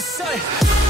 the sun.